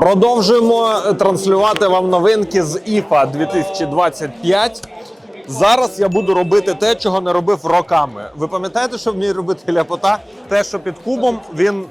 Продовжуємо транслювати вам новинки з IFA 2025. Зараз я буду робити те, чого не робив роками. Ви пам'ятаєте, що вміє робити ляпота? Те, що під кубом він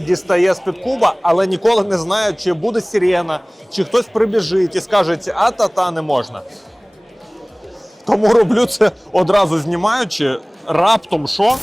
дістає з-під куба, але ніколи не знає, чи буде сирена, чи хтось прибіжить і скаже, а та-та не можна. Тому роблю це одразу знімаючи. Раптом що?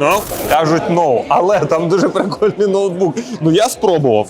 Ну, кажуть no, але там дуже прикольний ноутбук. Ну я спробував.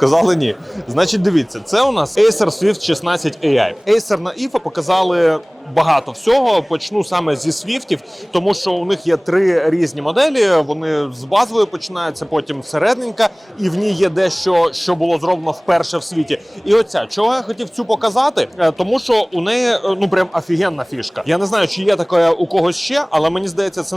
Сказали ні. Значить, дивіться, це у нас Acer Swift 16 AI. Acer на IFA показали багато всього. Почну саме зі Swiftів, тому що у них є три різні моделі. Вони з базової починаються, потім середненька, і в ній є дещо, що було зроблено вперше в світі. І оця чого я хотів цю показати, Е, тому що у неї е, ну прям офігенна фішка. Я не знаю, чи є така у когось ще, але мені здається, це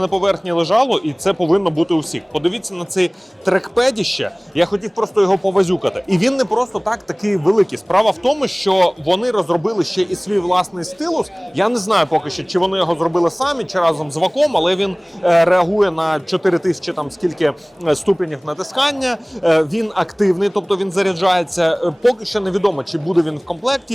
на поверхні лежало, і це повинно бути у всіх. Подивіться на цей трекпедіще. Я хотів просто його повазюкати. І він не просто так такий великий. Справа в тому, що вони розробили ще і свій власний стилус. Я не знаю поки що, чи вони його зробили самі, чи разом з ваком, але він е, реагує на 4000 там скільки е, ступенів натискання. Е, він активний, тобто він заряджається. Поки що невідомо, чи буде він в комплекті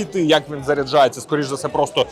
йти, як він заряджається. Скоріш за все, просто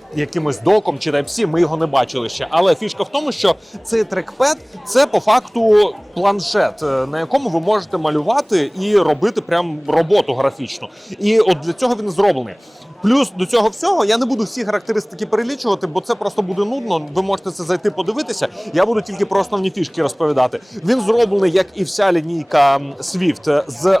якимось доком чи Type-C, ми його не бачили ще. Але фішка в тому, що цей трекпед це по факту планшет, е, на якому ви можете малювати і робити прям роботу графічну. І от для цього він зроблений. Плюс до цього всього я не буду всі характеристики перелічувати, бо це просто буде нудно. Ви можете це зайти подивитися. Я буду тільки про основні фішки розповідати. Він зроблений, як і вся лінійка Swift, з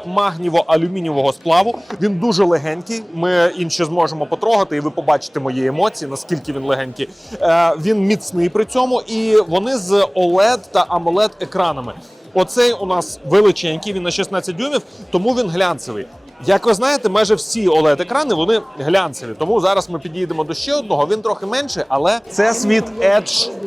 магніво-алюмінієвого сплаву. Він дуже легенький. Ми інші зможемо потрогати, і ви побачите мої емоції, наскільки він легенький. Е, він міцний при цьому, і вони з OLED та AMOLED екранами. Оцей у нас величенький, він на 16 дюймів, тому він глянцевий. Як ви знаєте, майже всі oled екрани вони глянцеві. Тому зараз ми підійдемо до ще одного. Він трохи менший, але це світ Edge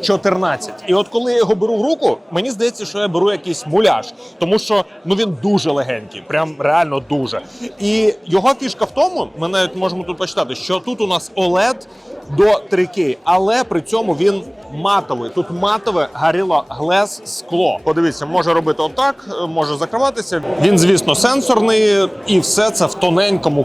14. І от коли я його беру в руку, мені здається, що я беру якийсь муляж, тому що ну він дуже легенький, прям реально дуже. І його фішка в тому, ми навіть можемо тут почитати, що тут у нас OLED до 3K, але при цьому він матовий. Тут матове Gorilla Glass скло. Подивіться, може робити отак, може закриватися. Він, звісно, сенсорний, і все це в тоненькому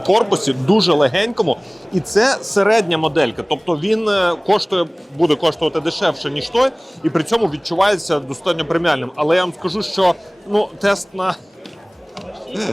корпусі, дуже легенькому. І це середня моделька. Тобто він е, коштує, буде коштувати дешевше, ніж той, і при цьому відчувається достатньо преміальним. Але я вам скажу, що ну тест на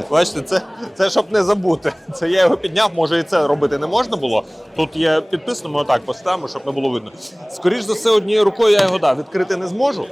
Бачите, це, це щоб не забути. Це я його підняв, може і це робити не можна було. Тут є підписано, ми отак поставимо, щоб не було видно. Скоріш за все, однією рукою я його да, відкрити не зможу,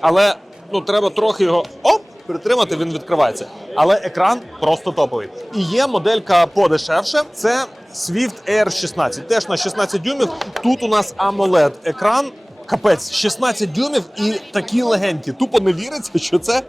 але ну, треба трохи його оп, притримати, він відкривається. Але екран просто топовий. І є моделька подешевше. Це Swift Air 16. Теж на 16 дюймів. Тут у нас AMOLED екран. Капець, 16 дюймів і такі легенькі. Тупо не віриться, що це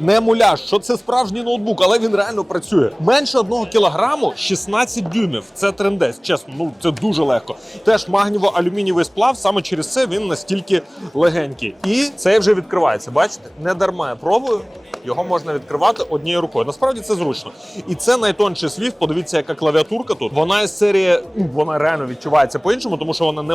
не муляж, що це справжній ноутбук, але він реально працює. Менше одного кілограму 16 дюймів. Це трендець. Чесно, ну це дуже легко. Теж магніво-алюмінієвий сплав. Саме через це він настільки легенький. І це вже відкривається. Бачите, не дарма я пробую. Його можна відкривати однією рукою. Насправді це зручно. І це найтонший Swift. Подивіться, яка клавіатурка тут. Вона із серії, вона реально відчувається по-іншому, тому що вона не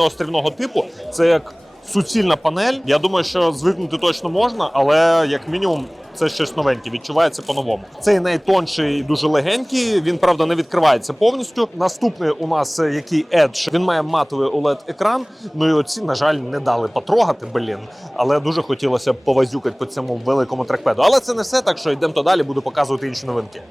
острівного типу. Це як суцільна панель. Я думаю, що звикнути точно можна, але як мінімум. Це щось новеньке, відчувається по-новому. Цей найтонший, дуже легенький. Він правда не відкривається повністю. Наступний у нас е, який Edge, Він має матовий oled екран. Ну і оці, на жаль, не дали потрогати. Блін, але дуже хотілося б повазюкати по цьому великому трекпеду. Але це не все, так що йдемо то далі. Буду показувати інші новинки.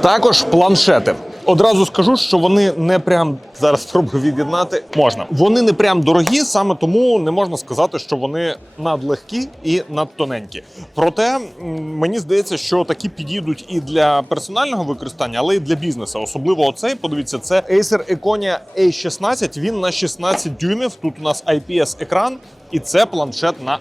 Також планшети. Одразу скажу, що вони не прям зараз спробую від'єднати. Можна. Вони не прям дорогі, саме тому не можна сказати, що вони надлегкі і надтоненькі. Проте мені здається, що такі підійдуть і для персонального використання, але і для бізнесу. Особливо оцей. Подивіться, це Acer Iconia A16. Він на 16 дюймів. Тут у нас IPS екран, і це планшет на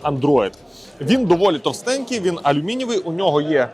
Android. Він доволі товстенький, він алюмінієвий. У нього є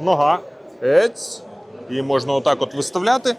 нога. Ець. Її можна отак от виставляти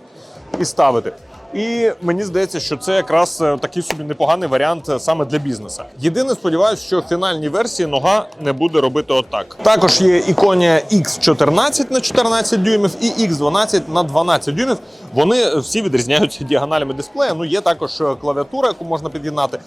і ставити. І мені здається, що це якраз е, такий собі непоганий варіант е, саме для бізнесу. Єдине, сподіваюся, що в фінальній версії нога не буде робити отак. Також є іконія X14 на 14 дюймів і X12 на 12 дюймів. Вони всі відрізняються діагоналями дисплея. Ну є також е, клавіатура, яку можна під'єднати.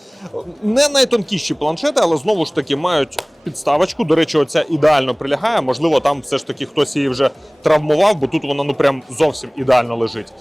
Не найтонкіші планшети, але знову ж таки мають підставочку. До речі, оця ідеально прилягає. Можливо, там все ж таки хтось її вже травмував, бо тут вона ну прям зовсім ідеально лежить.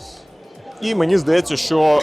І мені здається, що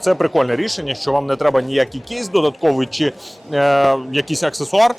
це прикольне рішення, що вам не треба ніякий кейс додатковий чи е, якийсь аксесуар.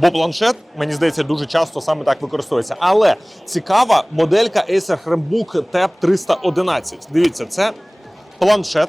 Бо планшет, мені здається, дуже часто саме так використовується. Але цікава моделька Acer Chromebook Tab 311. Дивіться, це планшет.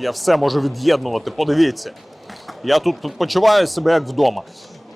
Я все можу від'єднувати. Подивіться. Я тут почуваю себе як вдома.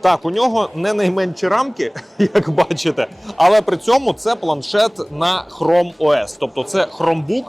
Так, у нього не найменші рамки, як бачите, але при цьому це планшет на Chrome OS. Тобто це Chromebook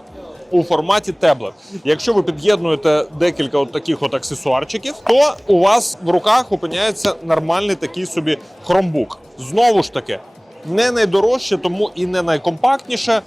у форматі таблет. Якщо ви під'єднуєте декілька от таких от аксесуарчиків, то у вас в руках опиняється нормальний такий собі Chromebook. Знову ж таки, не найдорожче, тому і не найкомпактніше.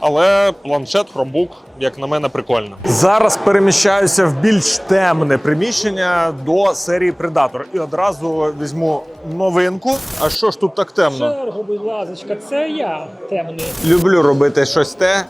Але планшет Chromebook, як на мене, прикольно. Зараз переміщаюся в більш темне приміщення до серії Predator. І одразу візьму новинку. А що ж тут так темно? Чергу, будь ласка, це я темний. Люблю робити щось те,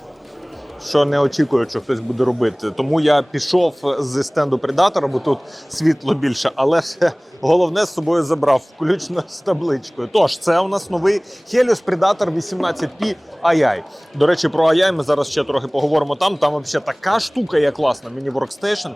що не очікую, що хтось буде робити. Тому я пішов з стенду Predator, бо тут світло більше, але все головне з собою забрав, включно з табличкою. Тож, це у нас новий Helios Predator 18P AI. До речі, про AI ми зараз ще трохи поговоримо там. Там взагалі така штука є класна, міні-воркстейшн,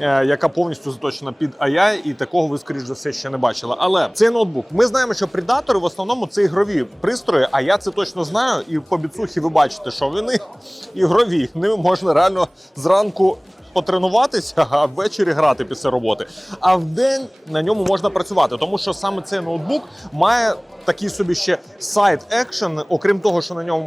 е, яка повністю заточена під AI, і такого ви, скоріш за все, ще не бачили. Але цей ноутбук. Ми знаємо, що предатори в основному це ігрові пристрої, а я це точно знаю. І по біцухі ви бачите, що вони ігрові. Ними можна реально зранку. Потренуватися, а ввечері грати після роботи. А в день на ньому можна працювати, тому що саме цей ноутбук має такий собі ще сайт екшен, окрім того, що на ньому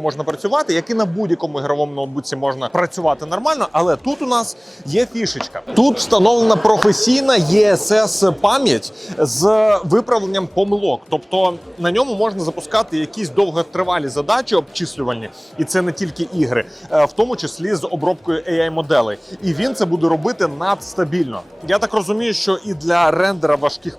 можна працювати, як і на будь-якому ігровому ноутбуці можна працювати нормально. Але тут у нас є фішечка. Тут встановлена професійна ESS пам'ять з виправленням помилок. Тобто на ньому можна запускати якісь довготривалі задачі обчислювальні, і це не тільки ігри, е, в тому числі з обробкою AI моделей. І він це буде робити надстабільно. Я так розумію, що і для рендера важких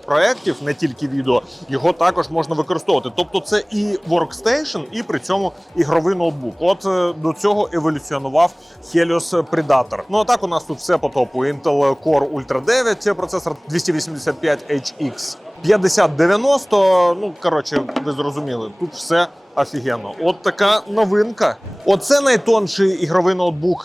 проєктів, не тільки відео, його також можна використовувати. Тобто, це і workstation, і при цьому ігровий ноутбук. От е, до цього еволюціонував Helios Predator. Ну а так у нас тут все по топу. Intel Core Ultra 9, процесор 285HX. 5090, ну коротше, ви зрозуміли, тут все офігенно. От така новинка. Оце найтонший ігровий ноутбук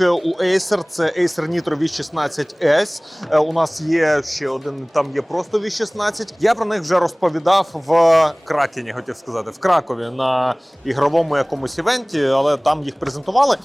у Acer. Це Acer Nitro V16S. Е, У нас є ще один, там є просто V16. Я про них вже розповідав в Кракені, хотів сказати, в Кракові на ігровому якомусь івенті, але там їх презентували.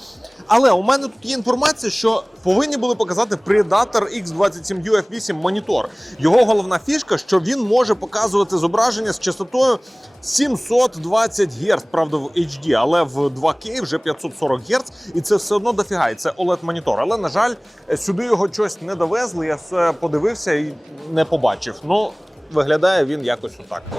Але у мене тут є інформація, що повинні були показати Predator X27 UF8 монітор. Його головна фішка, що він може показувати зображення з частотою 720 Гц, правда, в HD, але в 2К вже 540 Гц, і це все одно дофіга, і це oled монітор. Але на жаль, сюди його щось не довезли. Я все подивився і не побачив. Ну виглядає він якось отак.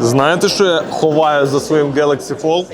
Знаєте, що я ховаю за своїм Galaxy Fold?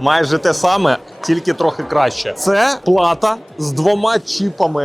Майже те саме, тільки трохи краще. Це плата з двома чіпами.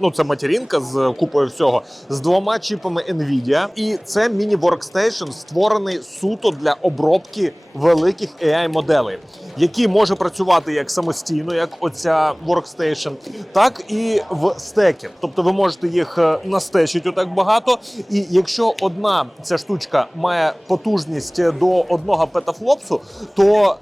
Ну, це материнка з купою всього, з двома чіпами Nvidia. І це міні-воркстейшн, створений суто для обробки великих AI-моделей, який може працювати як самостійно, як оця workstation, так і в стекі. Тобто ви можете їх е, настечити отак багато. І якщо одна ця штучка має потужність до одного петафлопсу, то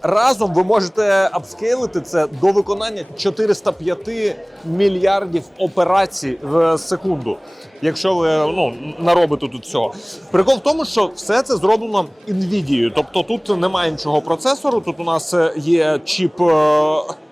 разом ви можете апскейлити це до виконання 405 мільярдів операцій в секунду. Якщо ви ну наробите тут цього, Прикол в тому, що все це зроблено NVIDIA, тобто тут немає іншого процесору. Тут у нас е, є чіп е,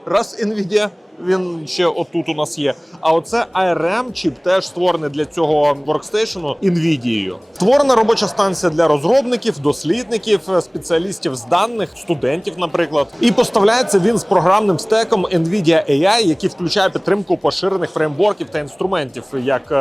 раз NVIDIA, він ще отут у нас є. А оце ARM чіп теж створений для цього воркстейшену NVIDIA. Створена робоча станція для розробників, дослідників, спеціалістів з даних, студентів, наприклад. І поставляється він з програмним стеком NVIDIA AI, який включає підтримку поширених фреймворків та інструментів, як е,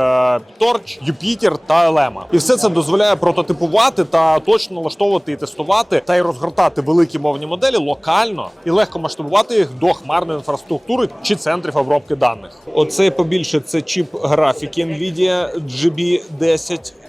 Torch, Jupyter та Llama. І все це дозволяє прототипувати та точно налаштовувати і тестувати та й розгортати великі мовні моделі локально і легко масштабувати їх до хмарної інфраструктури чи центрів обробки даних. Оце побільше це чіп графіки Nvidia GB10, де ти,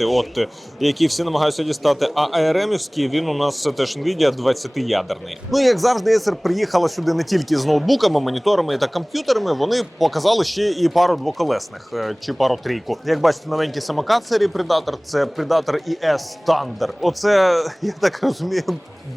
от, ти, які всі намагаються дістати. А ARM-івський, він у нас теж Nvidia 20-ядерний. Ну як завжди, Acer приїхала сюди не тільки з ноутбуками, моніторами та комп'ютерами. Вони показали ще і пару двоколесних е, чи пару трійку. Як бачите, новенький самокат серії Predator – це Predator ES Thunder. Оце я так розумію,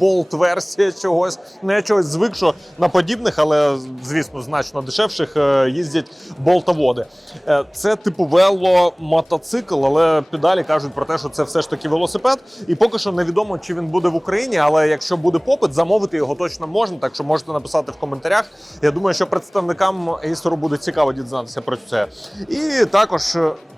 болт-версія чогось. Ну я чогось звик, що на подібних, але звісно, значно дешевших е, їздять болтоводи. Е, Це типу вело мотоцикл, але педалі кажуть про те, що це все ж таки велосипед. І поки що невідомо, чи він буде в Україні, але якщо буде попит, замовити його точно можна. Так що можете написати в коментарях. Я думаю, що представникам Acer буде цікаво дізнатися про це. І також, е,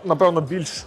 напевно, більш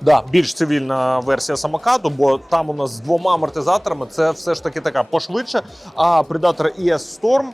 Да, більш цивільна версія самокату, бо там у нас з двома амортизаторами це все ж таки така пошвидше. А Predator ES Storm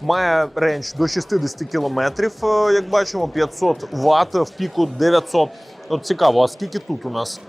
має рейндж до 60 кілометрів, е, як бачимо, 500 Вт, в піку 900. От цікаво, а скільки тут у нас?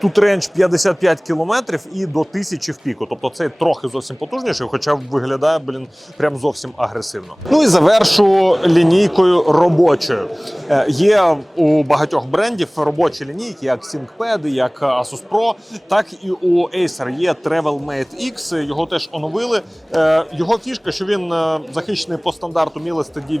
Тут рендж 55 кілометрів і до 1000 в піку. Тобто це трохи зовсім потужніший, хоча виглядає, блін, прям зовсім агресивно. Ну і завершу лінійкою робочою. Е, Є у багатьох брендів робочі лінійки, як ThinkPad, як Asus Pro, так і у Acer є TravelMate X. Його теж оновили. Е, Його фішка, що він е, захищений по стандарту Miles TD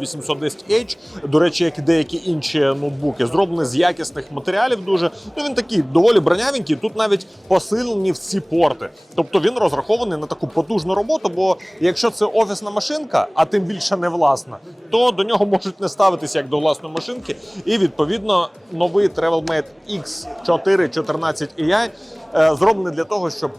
810H. До речі, як і деякі інші ноутбуки, зроблений з якісних матеріалів. Дуже ну він такий доволі бронявенький. Тут навіть посилені всі порти. Тобто він розрахований на таку потужну роботу. Бо якщо це офісна машинка, а тим більше не власна, то до нього можуть не ставитися як до власної машинки. І відповідно новий TravelMate X4 14 AI е, зроблений для того, щоб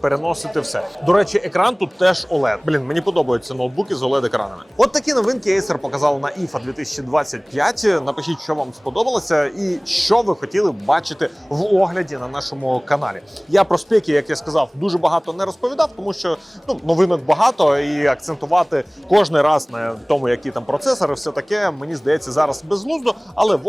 переносити все. До речі, екран тут теж OLED. Блін, мені подобаються ноутбуки з OLED екранами. От такі новинки Acer показали на IFA 2025. Напишіть, що вам сподобалося, і що ви хотіли бачити в огляді на нашому каналі. Я про спеки, як я сказав, дуже багато не розповідав, тому що ну новинок багато і акцентувати кожен раз на тому, які там процесори, все таке мені здається зараз безглуздо, але в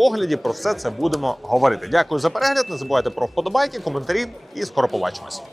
огляді про все це будемо говорити. Дякую за перегляд. Не забувайте про вподобайки, коментарі і скоро for watching us.